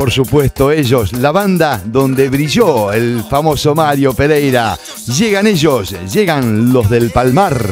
por supuesto, ellos, la banda donde brilló el famoso Mario Pereira. Llegan ellos, llegan los del Palmar.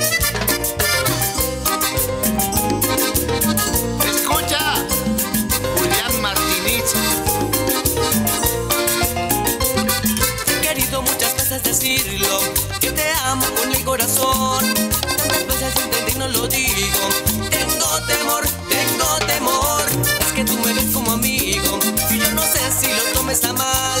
decirlo, que te amo con el corazón. Tantas veces intenté y no lo digo. Tengo temor, tengo temor, es que tú me ves como amigo. Y yo no sé si lo tomes a mal.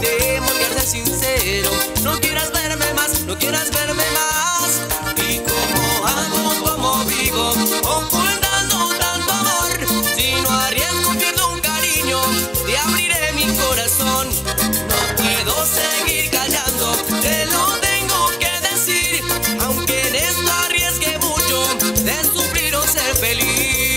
Debo ser sincero, no quieras verme más, no quieras verme más. Y como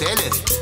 sell it.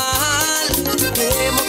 mal.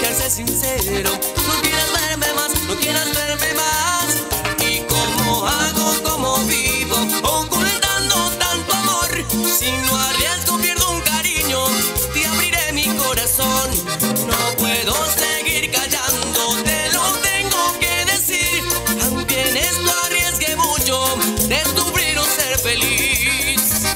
Que ser sincero.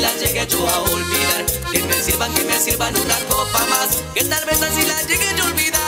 las llegue yo a olvidar. Que me sirvan, que me sirvan una copa más. Que tal vez así las llegue yo a olvidar.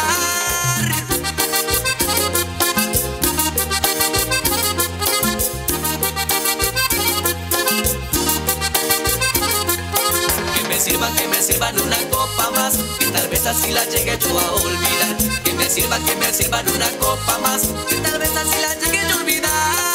Que me sirvan, que me sirvan una copa más, que tal vez así la llegue yo a olvidar. Que me sirvan, que me sirvan una copa más, que tal vez así la llegue yo a olvidar.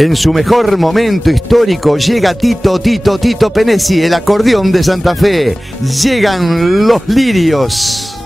En su mejor momento histórico llega Tito, Tito, Tito Penesi, el acordeón de Santa Fe. Llegan los lirios.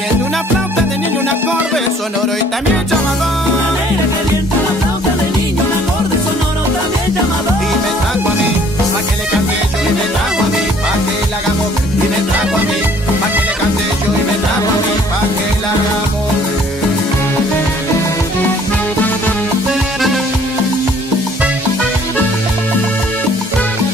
Poniendo una flauta de niño, un acorde sonoro y también chamagón.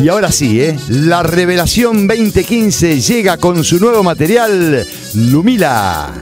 Y ahora sí, ¿eh? La Revelación 2015 llega con su nuevo material, Lumila.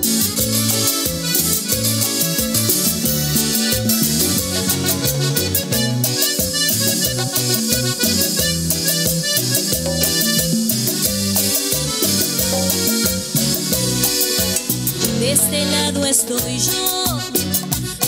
De este lado estoy yo,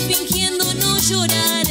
fingiendo no llorar.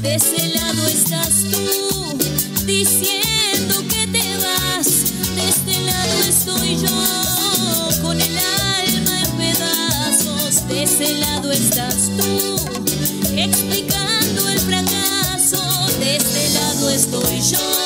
De ese lado estás tú siento que te vas, de este lado estoy yo, con el alma en pedazos, de ese lado estás tú, explicando el fracaso, de este lado estoy yo.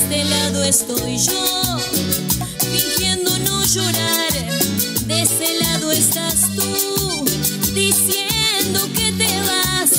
este lado estoy yo, fingiendo no llorar. De ese lado estás tú, diciendo que te vas.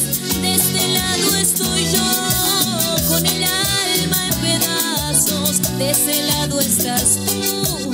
De este lado estoy yo, con el alma en pedazos. De ese lado estás tú,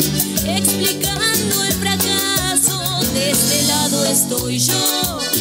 explicando el fracaso. De este lado estoy yo.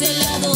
ese lado.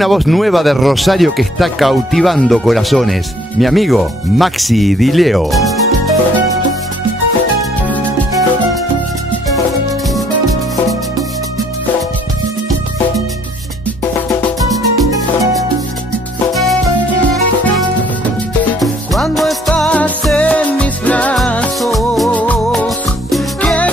una voz nueva de Rosario que está cautivando corazones. Mi amigo Maxi Dileo.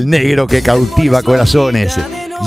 el negro que cautiva corazones.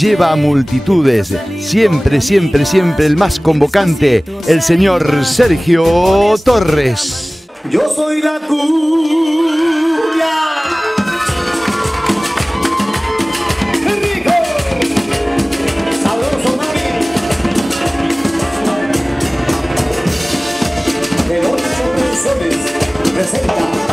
Lleva a multitudes, siempre, siempre, siempre el más convocante, el señor Sergio Torres. Yo soy la.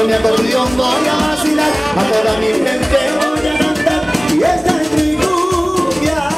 con mi acordeón voy a vacilar A toda mi gente voy a cantar Y esta es mi cumbia.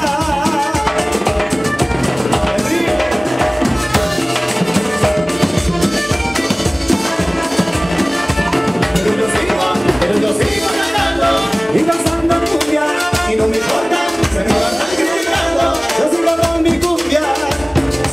Pero yo sigo, pero yo sigo cantando Y danzando cumbia Y no me importa, se me va a estar criticando Yo sigo con mi cumbia.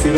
Si